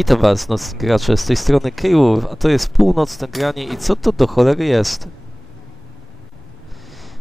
Witam was, nocni gracze, z tej strony Keyworth, a to jest północne granie i co to do cholery jest?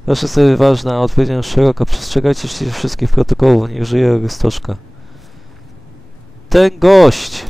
Proszę sobie ważna, odpowiedziałem szeroko, przestrzegajcie się wszystkich protokołów, niech żyje Rystoszka. Ten gość!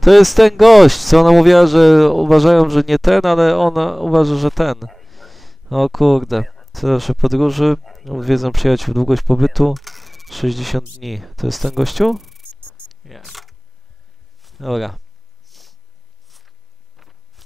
To jest ten gość, co ona mówiła, że uważają, że nie ten, ale ona uważa, że ten. O kurde. Cel podróży, odwiedzam przyjaciół, długość pobytu 60 dni. To jest ten gościu? Nie. Dobra.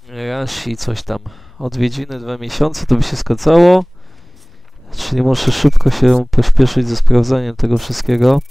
Rashi coś tam. Odwiedziny dwa miesiące, to by się zgadzało. Czyli muszę szybko się pośpieszyć ze sprawdzaniem tego wszystkiego.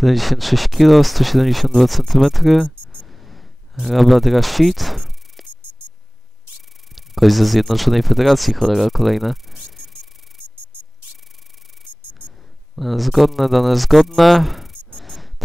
76 kg, 172 cm. Rabat Rashid. Ktoś ze Zjednoczonej Federacji, cholera kolejne. Dane zgodne, dane zgodne.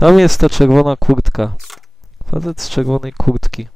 Tam jest ta czerwona kurtka. Facet z czerwonej kurtki.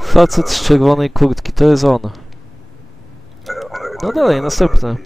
Facet z czerwonej kurtki, to jest on. No dalej, następne.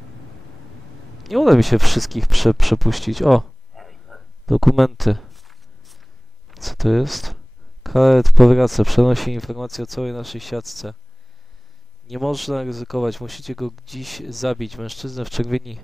Nie uda mi się wszystkich prze, przepuścić. O! Dokumenty. Co to jest? Karet powraca, przenosi informacje o całej naszej siatce. Nie można ryzykować, musicie go dziś zabić. Mężczyznę w czerwieni.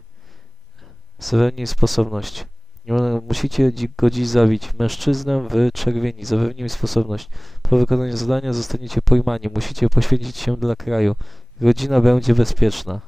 Zapewnij sposobność. Nie można, musicie go dziś zabić. Mężczyznę w czerwieni. Zapewnij sposobność. Po wykonaniu zadania zostaniecie pojmani. Musicie poświęcić się dla kraju. Rodzina będzie bezpieczna.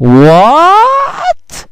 What?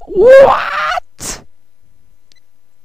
What?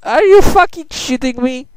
Are you fucking shitting me?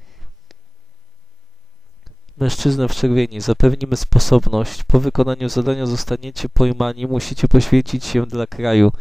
Mężczyzna w czerwieni. Zapewnimy sposobność. Po wykonaniu zadania zostaniecie pojmani. Musicie poświęcić się dla kraju.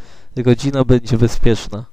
Rodzina będzie bezpieczna.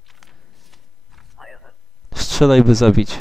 Strzelaj, by zabić.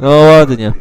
No ładnie.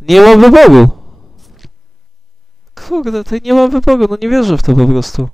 Nie mam wyboru. Kurde, tutaj nie mam wyboru, no nie wierzę w to po prostu.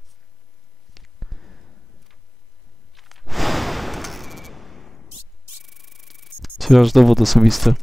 Masz dowód osobisty?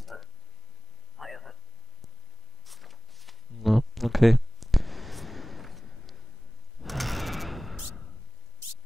No, okej.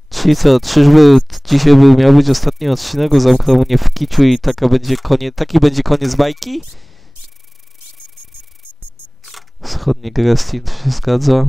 Czyli co, czyżby dzisiaj był, miał być ostatni odcinek, zamknął mnie w kiciu i taka będzie koniec, taki będzie koniec bajki? Wschodni Grestin, się zgadza.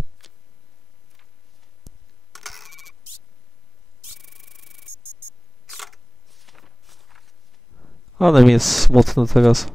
Ale mi jest smutno teraz.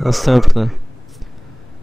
Następny.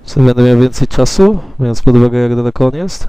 Co będę miał więcej czasu, biorąc pod uwagę jak daleko on jest?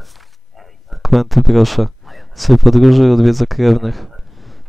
Dokumenty proszę. Cel podróży odwiedza krewnych.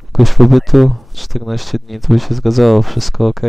Jakość pobytu 14 dni, to by się zgadzało, wszystko ok.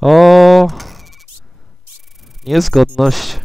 O, Niezgodność.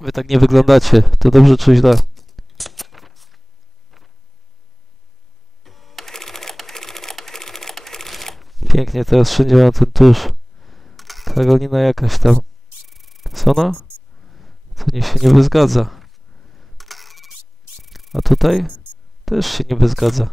Wy tak nie wyglądacie, to dobrze czy źle? Pięknie, teraz wszędzie mam ten tusz. Karolina jakaś tam. Co ona? To nie się nie zgadza. A tutaj? Też się nie zgadza.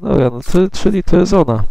Dobra, no to, czyli to jest ona.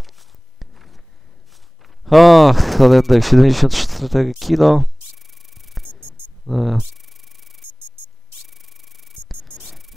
O, Holender 74 kilo. Dobra.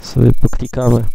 Sobie poklikamy.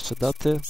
Jeszcze daty.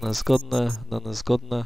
Dane zgodne, dane zgodne.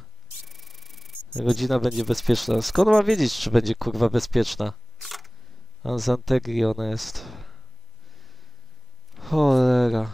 Rodzina będzie bezpieczna. Skąd ma wiedzieć, czy będzie kurwa bezpieczna? A z Antegri ona jest. Cholera.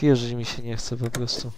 Wierzyć mi się nie chce po prostu.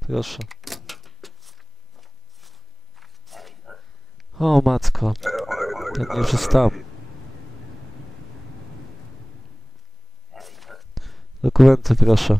Proszę. O matko. Ten już jest Dokumenty proszę.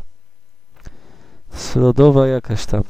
Lodowa jakaś tam.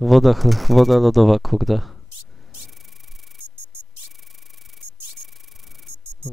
Woda, woda lodowa, kurde.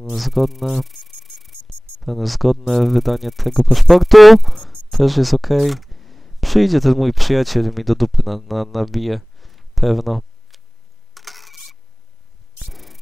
Zgodne. Zgodne wydanie tego paszportu. Też jest ok. przyjdzie ten mój przyjaciel mi do dupy na, na, nabije. Pewno.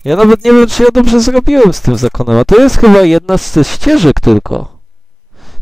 Ja nawet nie wiem, czy ja dobrze zrobiłem z tym zakonem, a to jest chyba jedna z ścieżek tylko.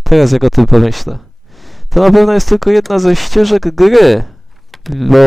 Teraz jak o tym pomyślę. To na pewno jest tylko jedna ze ścieżek gry. Bo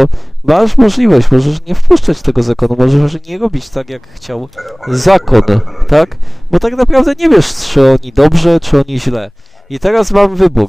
masz możliwość, możesz nie wpuszczać tego zakonu, możesz nie robić tak, jak chciał zakon, tak? Bo tak naprawdę nie wiesz, czy oni dobrze, czy oni źle. I teraz mam wybór.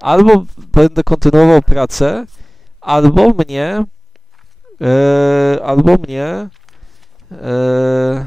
Albo będę kontynuował pracę, albo mnie, e, albo mnie, e,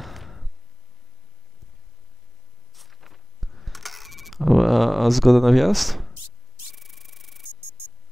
a, a zgoda na wjazd?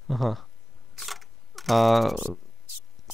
Aha. A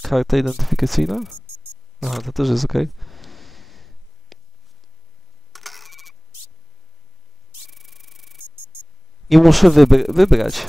karta identyfikacyjna? Aha, to też jest ok. I muszę wybr wybrać.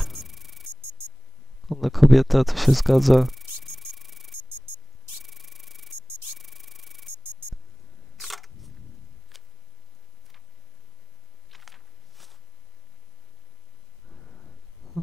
Ona kobieta, to się zgadza.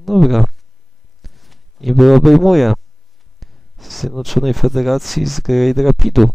Dobra. Niby obejmuje. Z Zjednoczonej Federacji z Great Rapidu.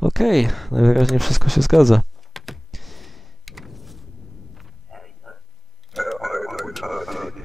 Okej, okay. najwyraźniej wszystko się zgadza.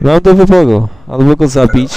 Mam do wyboru. Albo go zabić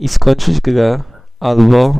i skończyć grę, albo...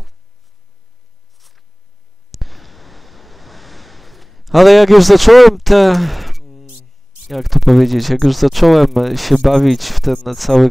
Ale jak już zacząłem te... Jak to powiedzieć? Jak już zacząłem się bawić w ten cały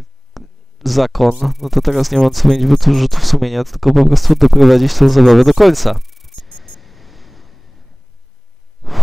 zakon, no to teraz nie mam co mieć wyrzutów sumienia, tylko po prostu doprowadzić tę zabawę do końca. Uff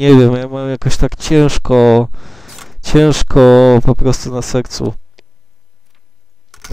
nie wiem, ja mam jakoś tak ciężko, ciężko po prostu na sercu.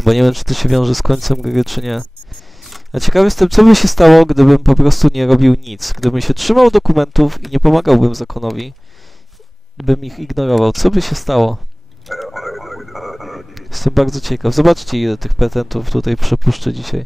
Bo nie wiem, czy to się wiąże z końcem gry, czy nie. A ciekawy jestem, co by się stało, gdybym po prostu nie robił nic. Gdybym się trzymał dokumentów i nie pomagałbym zakonowi, bym ich ignorował. Co by się stało? Jestem bardzo ciekaw. Zobaczcie, ile tych petentów tutaj przepuszczę dzisiaj.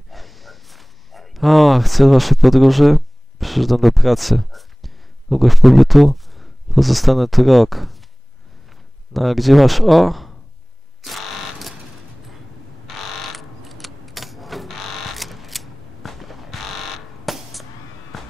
O, chcę waszej podróży. Przyjeżdżam do pracy. Długość pobytu. Pozostanę tu rok. No a gdzie masz o?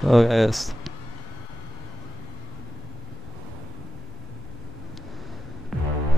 Dobra, jest.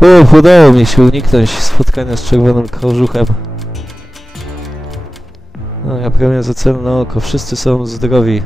Uff, udało mi się uniknąć spotkania z czerwonym kożuchem. No, ja prawie za cel na oko. Wszyscy są zdrowi.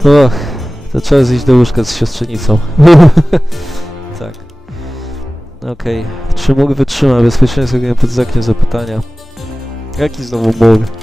Och, to trzeba zejść do łóżka z siostrzenicą. tak. Okej. Okay. Czy mógł wytrzyma bezpieczeństwo pod znakiem zapytania? Jaki znowu mur?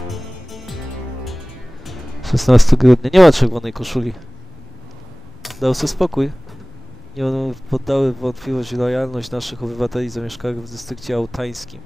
16 grudnia. Nie ma czerwonej koszuli. Dał sobie spokój. Nie będą poddały wątpliwość lojalność naszych obywateli zamieszkałych w dystrykcie autańskim.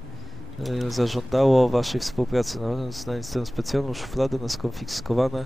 E, zażądało waszej współpracy. No, znając tę specjalną szufladę na skonfiskowane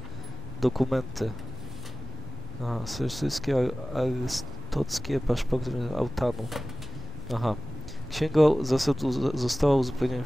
dokumenty. Aha, syryjskie arystockie paszporty Autanu. Aha. Księga zasad została uzupełniona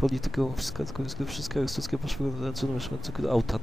polityką fiskalną wszystkie arystockie paszporty nazywane mieszkańców Autan.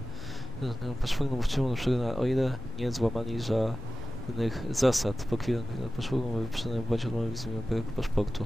Paszportem wciąż na o ile nie złamali żadnych zasad. Po chwili paszportu mamy przynajmniej bądź odmowę wizy paszportu.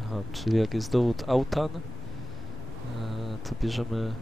Aha, czyli jak jest dowód Autan, e, to bierzemy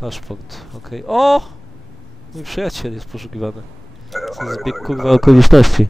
paszport. Okej. Okay. O! Mój przyjaciel jest poszukiwany. To jest zbieg kurwa okoliczności.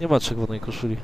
Nie ma czerwonej koszuli.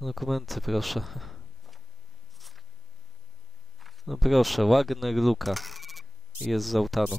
Dokumenty, proszę. No proszę, Wagner Luka. Jest z Autanu.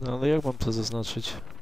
No jak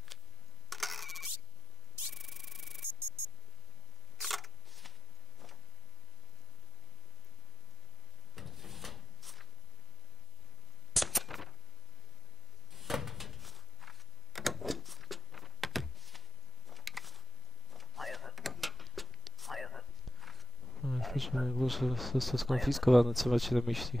mam to zaznaczyć? Został skonfiskowany, co macie na myśli?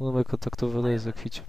Numer kontaktowy daje zakwicie.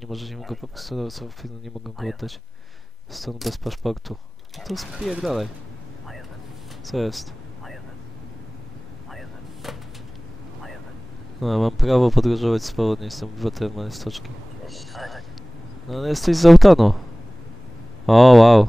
Nie możecie mi go po prostu dać, co chwilę nie mogę go oddać. Stąd bez paszportu. No to spijek dalej. Co jest? No, mam prawo podróżować swobodnie, jestem obywatelem małej stoczki. No, ale jesteś z Autanu. O, wow.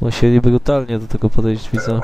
Musieli brutalnie do tego podejść, widzę.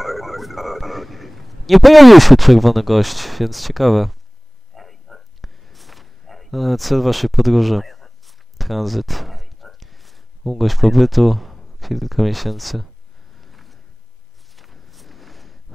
Nie pojawił się czerwony gość, więc ciekawe. E, Cel waszej podróży. Tranzyt. Długość pobytu. Kilka miesięcy.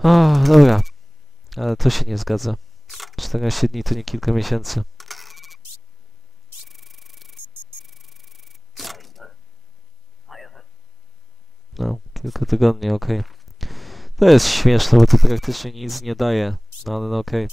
O, dobra. Ale to się nie zgadza. 14 dni to nie kilka miesięcy. No, kilka tygodni, okej. To jest śmieszne, bo to praktycznie nic nie daje. No ale no okej.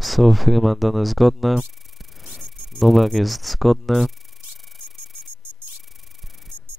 Są firma dane zgodne. Numer jest zgodny.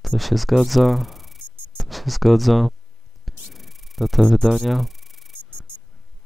To się zgadza. To się zgadza. Data wydania.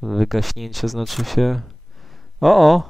Wygaśnięcie znaczy się. O, o!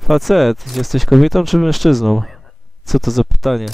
Facet, jesteś kobietą czy mężczyzną? Co to za pytanie?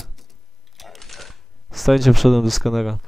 Stańcie przodem do skanera.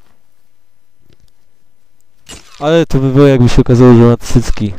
Ale to by było jakby się okazało, że ma cycki.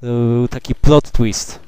To by był taki plot twist.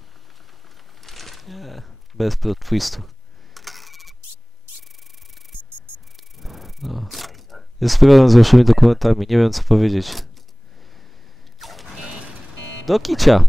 Nie, bez plot twistu. No. Jest problem z waszymi dokumentami, nie wiem co powiedzieć. Do kicia!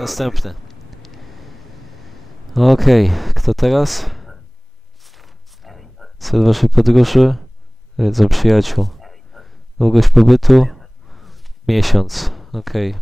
Następny. Okej, kto teraz? Cel waszej podróży? Wiedzą przyjaciół. Długość pobytu? Miesiąc. Okej.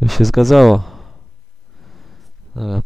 By się zgadzało. Dobra.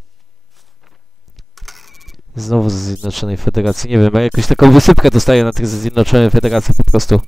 Znowu ze Zjednoczonej Federacji. Nie wiem, ja jakąś taką wysypkę dostaję na tych ze Zjednoczonej Federacji po prostu.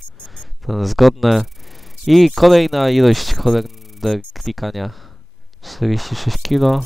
To zgodne. I kolejna ilość holender klikania. 46 kilo.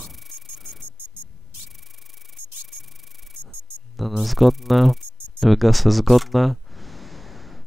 Dane zgodne. Wygasa zgodne.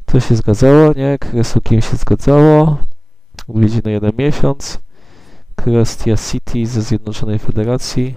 To się zgadzało, nie? Kresukiem się zgadzało. Uwiedzi na jeden miesiąc. Kwestia City ze Zjednoczonej Federacji.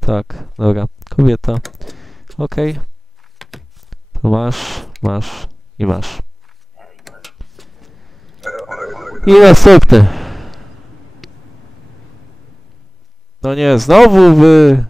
Tak, dobra. Kobieta. Ok. To masz, masz i masz. I następny. No nie, znowu wy...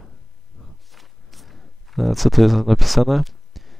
A co tu jest napisane?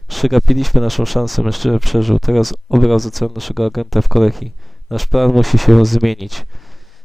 Przegapiliśmy naszą szansę, mężczyzna przeżył. Teraz obraz ocen naszego agenta w kolei. Nasz plan musi się zmienić.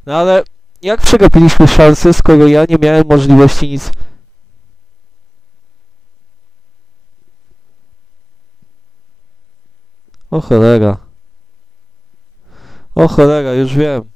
No ale jak przegapiliśmy szansę, skoro ja nie miałem możliwości nic... O cholera. O cholera, już wiem.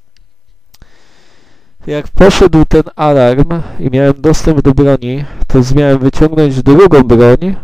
Jak poszedł ten alarm i miałem dostęp do broni, to miałem wyciągnąć drugą broń.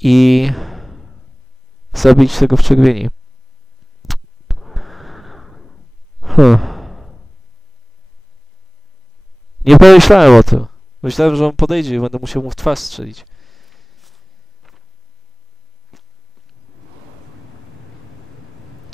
I zabić tego w czerwieni. Huh. Nie pomyślałem o tym. Myślałem, że on podejdzie i będę musiał mu w twarz strzelić.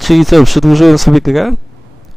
Czyli co, przedłużyłem sobie grę?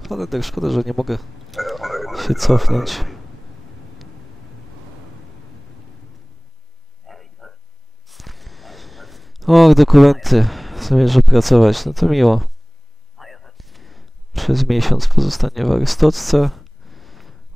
Ale tak szkoda, że nie mogę się cofnąć. O, dokumenty. Zamierzę pracować, no to miło. Przez miesiąc pozostanie w Arystotce.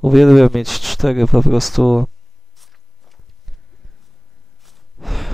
Uwielbiam mieć cztery po prostu...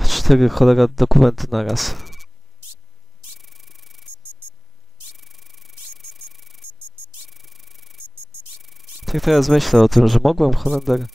Cztery cholera dokumenty na raz. Tak teraz myślę o tym, że mogłem Holender...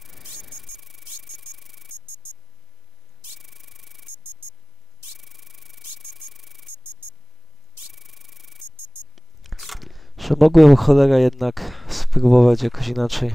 Że mogłem cholera jednak spróbować jakoś inaczej.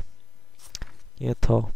Nie to.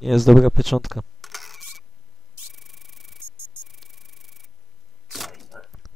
Nie jest dobra pieczątka.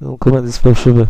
Dokument jest fałszywy.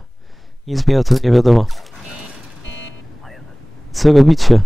Nic mi o tym nie wiadomo. Co robicie?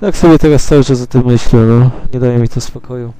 Tak sobie teraz cały czas o tym myślę, no. Nie daje mi to spokoju.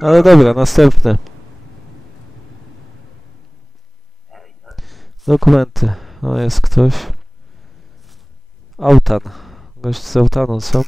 Ale dobra, następny. Dokumenty. O, jest ktoś. Autan. Gość z Autanu, co?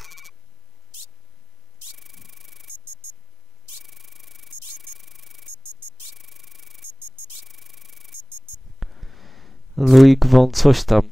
Louis von coś tam.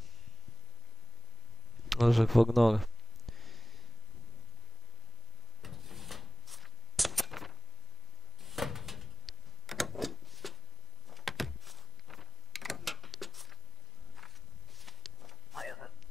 Orzech Wognor.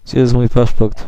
Gdzie jest mój paszport?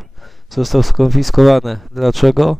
Został skonfiskowany. Dlaczego?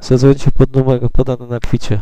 Zadzwońcie pod numer podany na kwicie.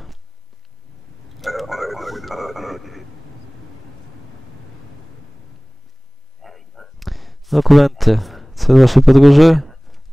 Dokumenty. Cel waszej podróży?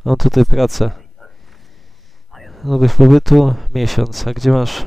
Mam tutaj pracę. Długość pobytu? Miesiąc. A gdzie masz?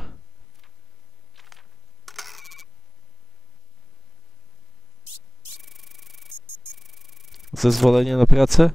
Zezwolenie na pracę?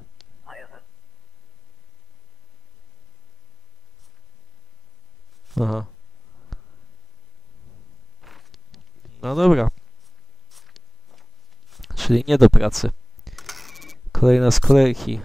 Aha. No dobra. Czyli nie do pracy. Kolejna z kolejki.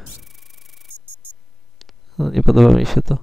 No nie podoba mi się to.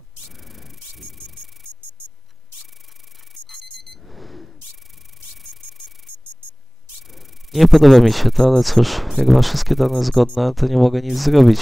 Nie podoba mi się to, ale cóż, jak ma wszystkie dane zgodne, to nie mogę nic zrobić.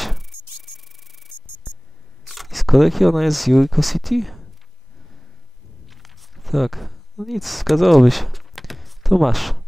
I z kolejki ona jest z Juriko City? Tak, no nic, zgadzałoby się. To masz.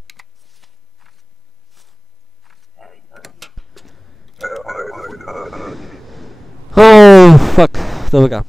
O, fuck, dobra.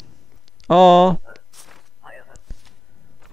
O!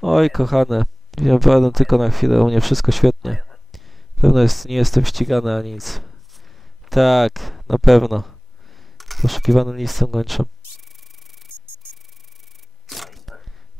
Oj, kochane. Ja pojadę tylko na chwilę, u mnie wszystko świetnie. Pewno jest, nie jestem ścigany ani nic. Tak, na pewno. Poszukiwanym listem kończę.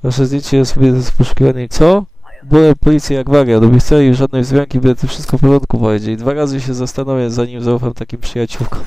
Wasze zdjęcie sobie z poszukiwanym. Co? Byłem policji jak wariat, obiecali żadnej wzmianki, by wszystko w porządku powiedzieć. Dwa razy się zastanowię, zanim zaufam takim przyjaciółkom.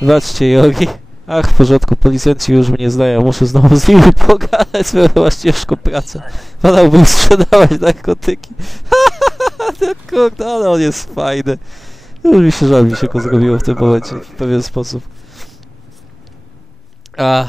Wybaczcie, Jogi. Ach, w porządku, policjanci już mnie znają, muszę znowu z nimi pogadać, swoją chyba ciężką pracę. Wolałbym sprzedawać narkotyki. Kurde, ale on jest fajny. Już mi się żal mi się go zrobiło w tym momencie, w pewien sposób. A,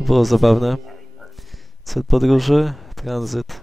było zabawne. Cel podróży, tranzyt.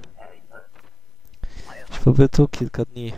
Pobytu kilka dni.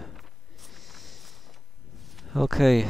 Okej.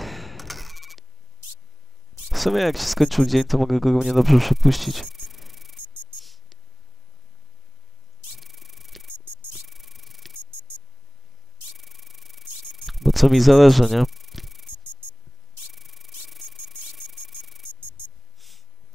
W sumie jak się skończył dzień, to mogę go równie dobrze przepuścić. Bo co mi zależy, nie?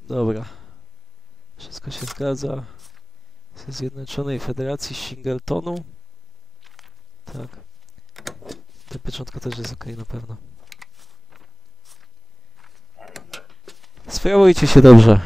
Dobra. Wszystko się zgadza. Ze Zjednoczonej Federacji Singletonu. Tak. Ta pieczątka też jest ok na pewno. Sprawujcie się dobrze.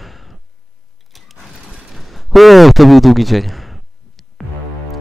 O, to był długi dzień.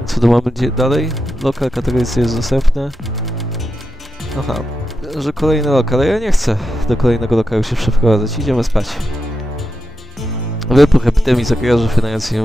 Co tu mamy dalej? Lokal kategorycznie jest dostępny. Aha, że kolejny lokal, ale ja nie chcę do kolejnego lokalu się przeprowadzać. Idziemy spać. Wybuch epidemii zagraża financji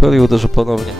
Poli uderzy ponownie.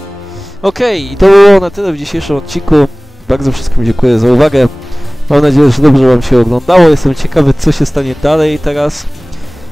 Okej, i to było na tyle w dzisiejszym odcinku. Bardzo wszystkim dziękuję za uwagę. Mam nadzieję, że dobrze Wam się oglądało. Jestem ciekawy, co się stanie dalej teraz.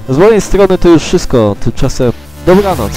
Z mojej strony to już wszystko. Tymczasem dobranoc.